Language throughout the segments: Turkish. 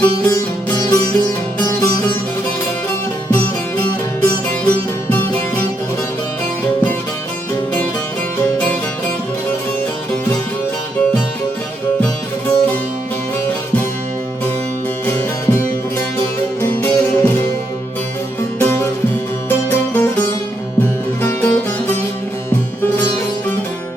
Müzik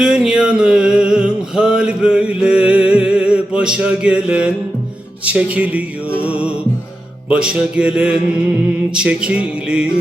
dünyanın hali böyle. Başa gelen çekiliyor Başa gelen çekiliyor.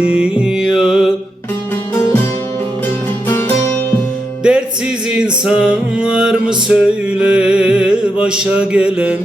Dertsiz insanlar mı söyle başa gelen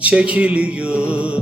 çekiliyor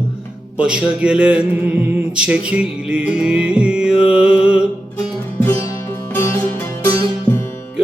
Başa gelen çekiliyor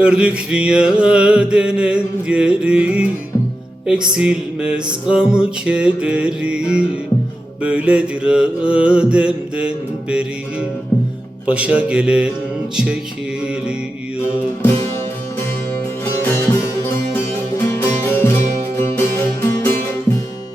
Gördük dünya denen yeri Eksilmez gamı kederi. Böyledir Adem'den beri Başa gelen çekiliyor.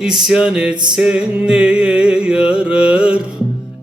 İsyan etsen neye yarar?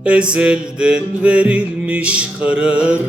Ezelden verilmiş karar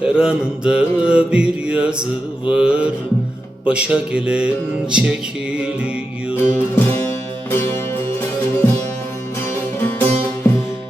Her anında bir yazı var Başa gelen çekiliyor.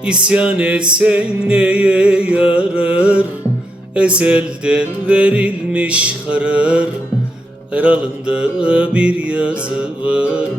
İsyan etsen neye yarar? Ezelden verilmiş karar. Her alında bir yazı var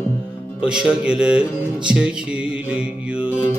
Başa gelen çekiliyor